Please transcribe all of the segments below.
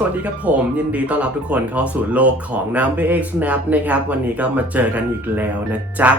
สวัสดีครับผม ยินดีต้อนรับทุกคนเข้าสู่โลกของน้ำเบเอ็กซ์แนปนะครับ วันนี้ก็มาเจอกันอีกแล้วนะจ๊ะ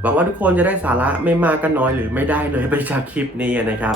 หวังว่าทุกคนจะได้สาระไม่มากก็น้อยหรือไม่ได้เลยไปจากคลิปนี้นะครับ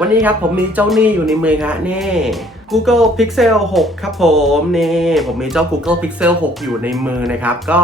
วันนี้ครับผมมีเจ้าหนี้อยู่ในมือครับนี่ Google Pixel 6 ครับผมนี่ผมมีเจ้า Google Pixel 6 อยู่ในมือนะครับ ก็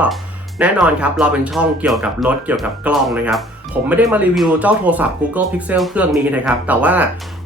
แน่นอนครับเราเป็นช่องเกี่ยวกับรถเกี่ยวกับกล้องนะครับ ผมไม่ได้มารีวิวเจ้าโทรศัพท์ Google Pixel เครื่องนี้นะครับ แต่ว่า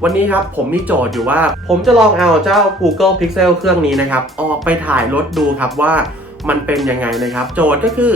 วันนี้ครับผมมีโจทย์อยู่ว่า ผมจะลองเอาเจ้า Google Pixel เครื่องนี้นะครับ ออกไปถ่ายรถดูครับว่ามันเป็นยังไงนะครับ โจทย์ก็คือ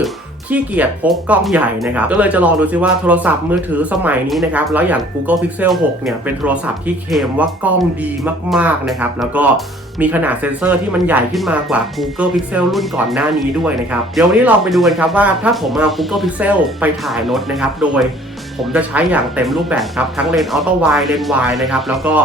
ขี้เกียจพกกล้องใหญ่นะครับก็เลยจะลองดูซิว่าโทรศัพท์มือถือสมัยนี้นะครับแล้วอย่าง Google Pixel 6 เนี่ยเป็นโทรศัพท์ที่เคมว่ากล้องดีมากๆนะครับแล้วก็มีขนาดเซ็นเซอร์ที่มันใหญ่ขึ้นมากว่า Google Pixel รุ่นก่อนหน้านี้ด้วยนะครับ เดี๋ยววันนี้ลองไปดูกันครับว่าถ้าผมเอา Google Pixel ไปถ่ายรถนะครับ โดยผมจะใช้อย่างเต็มรูปแบบครับ ทั้งเลนส์อัลตร้าไวเลนส์ไวนะครับ แล้วก็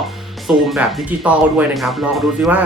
ซูมแบบดิจิตอลด้วยนะครับ ลองดูซิว่า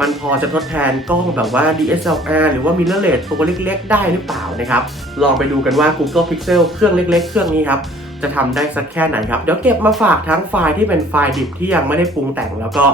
มันพอจะทดแทนกล้องแบบว่า DSLR หรือว่า mirrorless ตัวเล็ก ๆ ได้หรือเปล่านะครับ ลองไปดูกันว่า Google Pixel เครื่องเล็ก ๆ เครื่องนี้ครับ จะทำได้สักแค่ไหนครับ เดี๋ยวเก็บมาฝากทั้งไฟล์ที่เป็นไฟล์ดิบที่ยังไม่ได้ปรุงแต่ง แล้วก็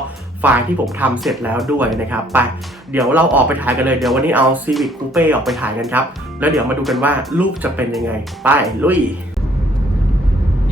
ไฟล์ที่ผมทำเสร็จแล้วด้วยนะครับไปเดี๋ยวเราออกไปถ่ายกันเลย เดี๋ยววันนี้เอา Civic Coupe ออกไปถ่ายกันครับ แล้วเดี๋ยวมาดูกันว่ารูปจะเป็นยังไง ไปลุย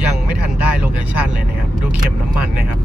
ยังไม่ทันได้โลเคชันเลยนะครับ ดูเข็มน้ำมันนะครับ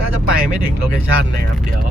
น่าจะไปไม่ถึงโลเคชันนะครับ เดี๋ยว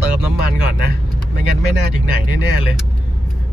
เติมน้ำมันก่อนนะ ไม่งั้นไม่น่าถึงไหนแน่ๆเลย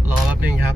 รอแป๊บนึงครับ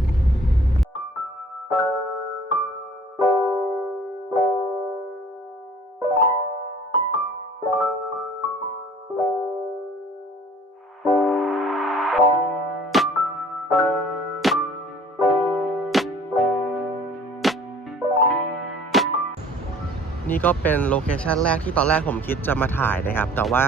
นี่ก็เป็นโลเคชันแรกที่ตอนแรกผมคิดจะมาถ่ายนะครับ แต่ว่า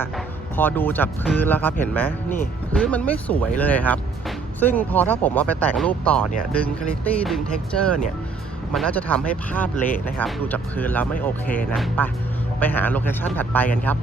พอดูจากพื้นแล้วครับเห็นไหมนี่พื้นมันไม่สวยเลยครับ ซึ่งพอถ้าผมเอาไปแต่งรูปต่อเนี่ย ดึงคุณภาพดึง texture เนี่ย มันน่าจะทำให้ภาพเละนะครับ ดูจากพื้นแล้วไม่โอเคนะไปไปหาโลเคชันถัดไปกันครับ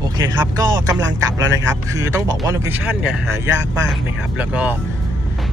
โอเคครับก็กำลังกลับแล้วนะครับ คือต้องบอกว่าโลเคชันเนี่ยหายากมากนะครับ แล้วก็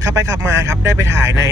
ขับไปขับมาครับได้ไปถ่ายใน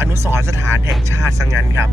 อนุสรณ์สถานแห่งชาติซะงั้นครับ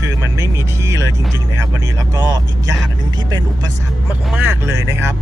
คือมันไม่มีที่เลยจริง ๆ นะครับ วันนี้แล้วก็อีกอย่างหนึ่งที่เป็นอุปสรรคมาก ๆเลยนะครับ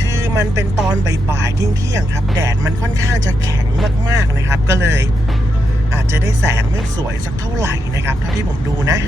คือมันเป็นตอนบ่ายๆเที่ยงๆครับ แดดมันค่อนข้างจะแข็งมากๆนะครับ ก็เลย อาจจะได้แสงไม่สวยสักเท่าไหร่นะครับเท่าที่ผมดูนะ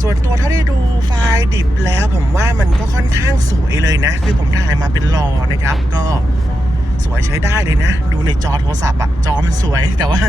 ส่วนตัวเท่าที่ดูไฟล์ดิบแล้ว ผมว่ามันก็ค่อนข้างสวยเลยนะ คือผมถ่ายมาเป็นรอนะครับ ก็ สวยใช้ได้เลยนะ ดูในจอโทรศัพท์อะจอมันสวย แต่ว่า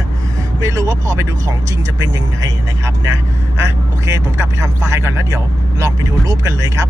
ไม่รู้ว่าพอไปดูของจริงจะเป็นยังไงนะครับนะอะโอเค ผมกลับไปทำไฟล์ก่อนแล้วเดี๋ยว ลองไปดูรูปกันเลยครับ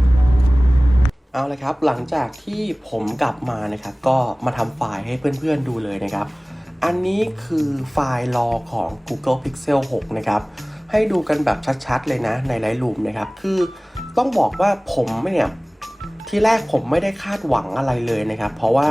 เอาละครับหลังจากที่ผมกลับมานะครับก็มาทำไฟล์ให้เพื่อนๆดูเลยนะครับ อันนี้คือไฟล์รอของ Google Pixel 6 นะครับ ให้ดูกันแบบชัดๆเลยนะใน Lightroom นะครับ คือต้องบอกว่าผมเนี่ย ที่แรกผมไม่ได้คาดหวังอะไรเลยนะครับ เพราะว่า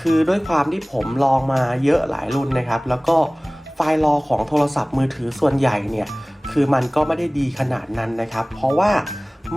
คือด้วยความที่ผมลองมาเยอะหลายรุ่นนะครับ แล้วก็ไฟล์รอของโทรศัพท์มือถือส่วนใหญ่เนี่ย คือมันก็ไม่ได้ดีขนาดนั้นนะครับ เพราะว่า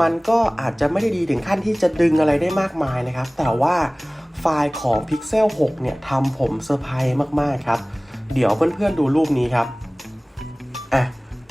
มันก็อาจจะไม่ได้ดีถึงขั้นที่จะดึงอะไรได้มากมายนะครับ แต่ว่าไฟล์ของ Pixel 6 เนี่ยทำผมเซอร์ไพรส์มากๆครับ เดี๋ยวเพื่อนๆดูรูปนี้ครับ อะ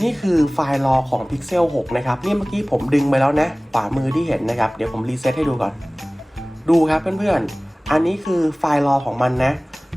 นี่คือไฟล์รอของ Pixel 6 นะครับ นี่เมื่อกี้ผมดึงไปแล้วนะขวามือที่เห็นนะครับ เดี๋ยวผมรีเซ็ตให้ดูก่อน ดูครับเพื่อนๆ อันนี้คือไฟล์รอของมันนะ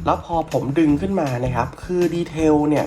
แล้วพอผมดึงขึ้นมานะครับ คือดีเทลเนี่ย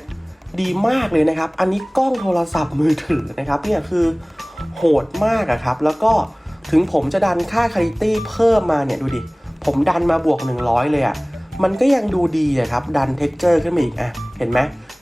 ดีมากเลยนะครับ อันนี้กล้องโทรศัพท์มือถือนะครับเนี่ยคือโหดมากอะครับ แล้วก็ถึงผมจะดันค่าคุณภาพเพิ่มมาเนี่ยดูดิ ผมดันมาบวก 100 เลยอะมันก็ยังดูดีอะครับ ดันเท็กเจอร์ขึ้นมาอีกอะเห็นไหม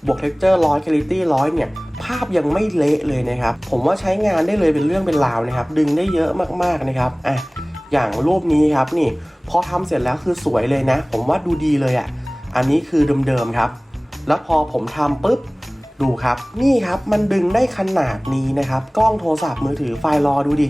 บวกเท็กเจอร์ร้อยคุณภาพร้อยเนี่ย ภาพยังไม่เละเลยนะครับ ผมว่าใช้งานได้เลยเป็นเรื่องเป็นราวนะครับ ดึงได้เยอะมากๆนะครับอะ อย่างรูปนี้ครับนี่พอทำเสร็จแล้วคือสวยเลยนะ ผมว่าดูดีเลยอะ่ะ อันนี้คือเดิมๆครับ แล้วพอผมทำปุ๊บดูครับ นี่ครับมันดึงได้ขนาดนี้นะครับ กล้องโทรศัพท์มือถือไฟล์รอดูดิ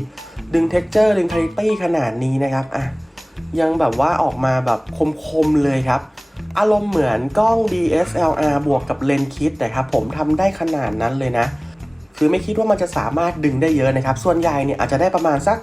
ดึงเท็กเจอร์ดึงคุณภาพขนาดนี้นะครับอะยังแบบว่าออกมาแบบคมๆเลยครับ อารมณ์เหมือนกล้อง DSLR บวกกับเลนส์คิดนะครับผมทำได้ขนาดนั้นเลยนะ คือไม่คิดว่ามันจะสามารถดึงได้เยอะนะครับ ส่วนใหญ่เนี่ยอาจจะได้ประมาณสัก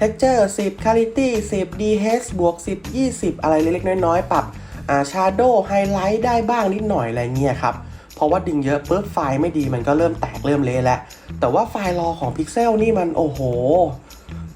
texture 10 quality 10 DH บวก10 20 อะไรเล็กๆน้อยๆ ปรับอ่า shadow highlight ได้บ้างนิดหน่อยอะไรเงี้ยครับเพราะว่าดึงเยอะปุ๊บไฟล์ไม่ดีมันก็เริ่มแตกเริ่มเละแล้ว แต่ว่าไฟล์รอของ Pixel นี่มันโอ้โห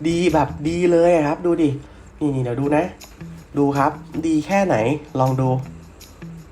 ดีแบบดีเลยครับ ดูดิ นี่นี่เดี๋ยวดูนะ ดูครับ ดีแค่ไหนลองดู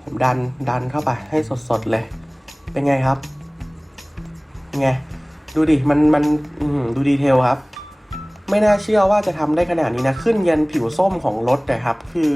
ผมดันดันเข้าไปให้สดๆเลย เป็นไงครับ ไง ดูดิ มันมันดูดีเทลครับ ไม่น่าเชื่อว่าจะทำได้ขนาดนี้นะ ขึ้นยันผิวส้มของรถนะครับ คือ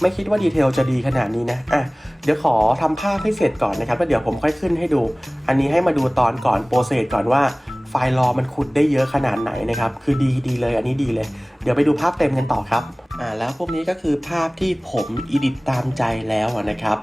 ไม่คิดว่าดีเทลจะดีขนาดนี้นะ อะ เดี๋ยวขอทำภาพให้เสร็จก่อนนะครับ แล้วเดี๋ยวผมค่อยขึ้นให้ดู อันนี้ให้มาดูตอนก่อนโปรเซสก่อนว่าไฟล์รอมันขุดได้เยอะขนาดไหนนะครับ คือดีดีเลย อันนี้ดีเลย เดี๋ยวไปดูภาพเต็มกันต่อครับ อ่าแล้วพวกนี้ก็คือภาพที่ผมอิดิตตามใจแล้วนะครับ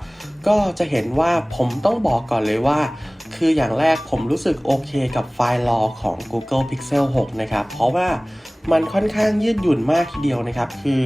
ก็จะเห็นว่าผมต้องบอกก่อนเลยว่า คืออย่างแรกผมรู้สึกโอเคกับไฟล์รอของ Google Pixel 6 นะครับ เพราะว่ามันค่อนข้างยืดหยุ่นมากทีเดียวนะครับ คือ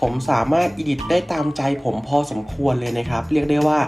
ผมสามารถอิดิตได้ตามใจผมพอสมควรเลยนะครับ เรียกได้ว่า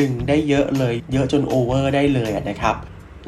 ดึงได้เยอะเลย เยอะจนโอเวอร์ได้เลยนะครับ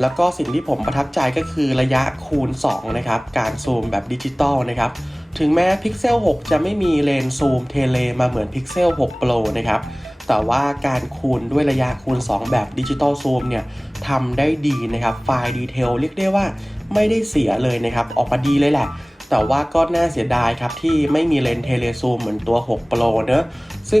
แล้วก็สิ่งที่ผมประทับใจก็คือระยะคูณ 2 นะครับ การซูมแบบดิจิตอลนะครับ ถึงแม้ Pixel 6 จะไม่มีเลนส์ซูมเทเลมาเหมือน Pixel 6 Pro นะครับ แต่ว่าการคูณด้วยระยะคูณ 2 แบบดิจิตอลซูมเนี่ยทำได้ดีนะครับ ไฟล์ดีเทลเรียกได้ว่าไม่ได้เสียเลยนะครับ ออกมาดีเลยแหละ แต่ว่าก็น่าเสียดายครับที่ไม่มีเลนส์เทเลซูมเหมือนตัว 6 Pro เนอะซึ่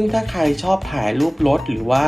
งถ้าใครชอบถ่ายรูปรถหรือว่า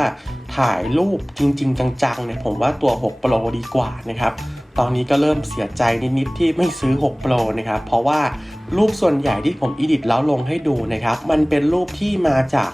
ถ่ายรูปจริง ๆ จังๆเนี่ยผมว่าตัว 6 Pro ดีกว่านะครับ ตอนนี้ก็เริ่มเสียใจนิดๆที่ไม่ซื้อ 6 Pro นะครับ เพราะว่ารูปส่วนใหญ่ที่ผมอิดิตแล้วลงให้ดูนะครับ มันเป็นรูปที่มาจาก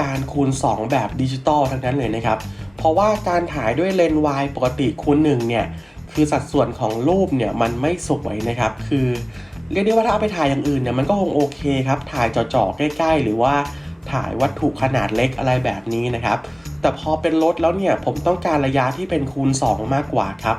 การคูณ 2 แบบดิจิตอลทั้งนั้นเลยนะครับ เพราะว่าการถ่ายด้วยเลนส์วายปกติคูณ1เนี่ย คือสัดส่วนของรูปเนี่ยมันไม่สวยนะครับ คือเรียกได้ว่าถ้าเอาไปถ่ายอย่างอื่นเนี่ยมันก็คงโอเคครับ ถ่ายจ่อๆใกล้ๆ หรือว่าถ่ายวัตถุขนาดเล็กอะไรแบบนี้นะครับ แต่พอเป็นรถแล้วเนี่ยผมต้องการระยะที่เป็นคูณ 2 มากกว่าครับ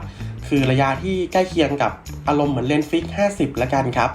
คือระยะที่ใกล้เคียงกับอารมณ์เหมือนเลนส์ฟิก 50 ละกันครับ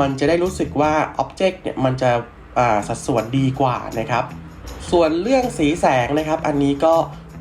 มันจะได้รู้สึกว่าอ็อบเจกต์เนี่ยมันจะสัดส่วนดีกว่านะครับ ส่วนเรื่องสีแสงนะครับ อันนี้ก็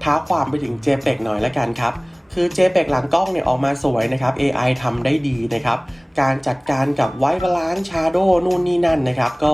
ท้าความไปถึง JPEG หน่อยละกันครับ คือ JPEG หลังกล้องเนี่ยออกมาสวยนะครับ AI ทำได้ดีนะครับ การจัดการกับไวบาลานซ์ชาโดนู่นนี่นั่นนะครับ ก็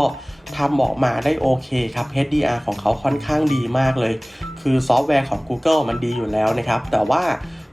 ทำออกมาได้โอเคครับ HDR ของเขาค่อนข้างดีมากเลย คือซอฟต์แวร์ของ Google มันดีอยู่แล้วนะครับ แต่ว่า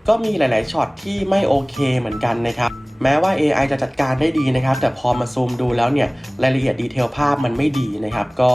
ก็มีหลายๆช็อตที่ไม่โอเคเหมือนกันนะครับ แม้ว่า AI จะจัดการได้ดีนะครับ แต่พอมาซูมดูแล้วเนี่ยรายละเอียดดีเทลภาพมันไม่ดีนะครับ ก็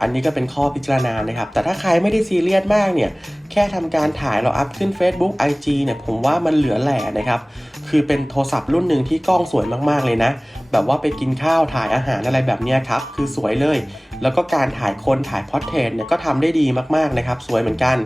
อันนี้ก็เป็นข้อพิจารณานะครับ แต่ถ้าใครไม่ได้ซีเรียสมากเนี่ย แค่ทำการถ่ายเราอัพขึ้น Facebook IG เนี่ย ผมว่ามันเหลือแหล่นะครับ คือเป็นโทรศัพท์รุ่นหนึ่งที่กล้องสวยมากๆเลยนะ แบบว่าไปกินข้าวถ่ายอาหารอะไรแบบนี้ครับ คือสวยเลย แล้วก็การถ่ายคนถ่ายพอร์เทรตเนี่ยก็ทำได้ดีมากๆนะครับ สวยเหมือนกัน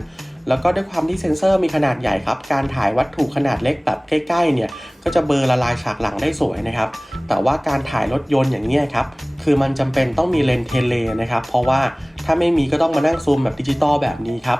แล้วก็ด้วยความที่เซ็นเซอร์มีขนาดใหญ่ครับ การถ่ายวัตถุขนาดเล็กแบบใกล้ๆเนี่ยก็จะเบลอละลายฉากหลังได้สวยนะครับ แต่ว่าการถ่ายรถยนต์อย่างนี้ครับ คือมันจำเป็นต้องมีเลนเทเลนะครับ เพราะว่าถ้าไม่มีก็ต้องมานั่งซูมแบบดิจิตอลแบบนี้ครับ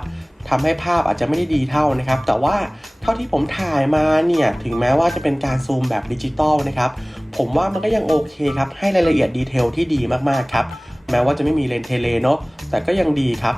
ทำให้ภาพอาจจะไม่ได้ดีเท่านะครับ แต่ว่าเท่าที่ผมถ่ายมาเนี่ยถึงแม้ว่าจะเป็นการซูมแบบดิจิตอลนะครับ ผมว่ามันก็ยังโอเคครับให้รายละเอียดดีเทลที่ดีมากๆครับแม้ว่าจะไม่มีเลนเทเลเนาะแต่ก็ยังดีครับ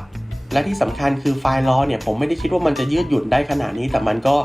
และที่สำคัญคือไฟล์ล้อเนี่ยผมไม่ได้คิดว่ามันจะยืดหยุ่นได้ขนาดนี้ แต่มันก็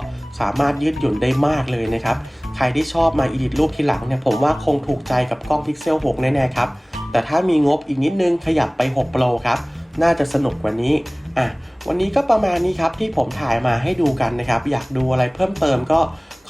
สามารถยืดหยุ่นได้มากเลยนะครับ ใครที่ชอบมาอีดิทรูปทีหลังเนี่ยผมว่าคงถูกใจกับกล้อง Pixel 6แน่ๆครับ แต่ถ้ามีงบอีกนิดนึงขยับไป 6 Pro ครับ น่าจะสนุกกว่านี้อะวันนี้ก็ประมาณนี้ครับที่ผมถ่ายมาให้ดูกันนะครับ อยากดูอะไรเพิ่มเติมก็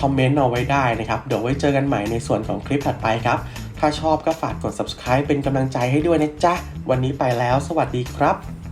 คอมเมนต์เอาไว้ได้นะครับ เดี๋ยวไว้เจอกันใหม่ในส่วนของคลิปถัดไปครับ ถ้าชอบก็ฝากกด subscribe เป็นกำลังใจให้ด้วยนะจ๊ะ วันนี้ไปแล้ว สวัสดีครับ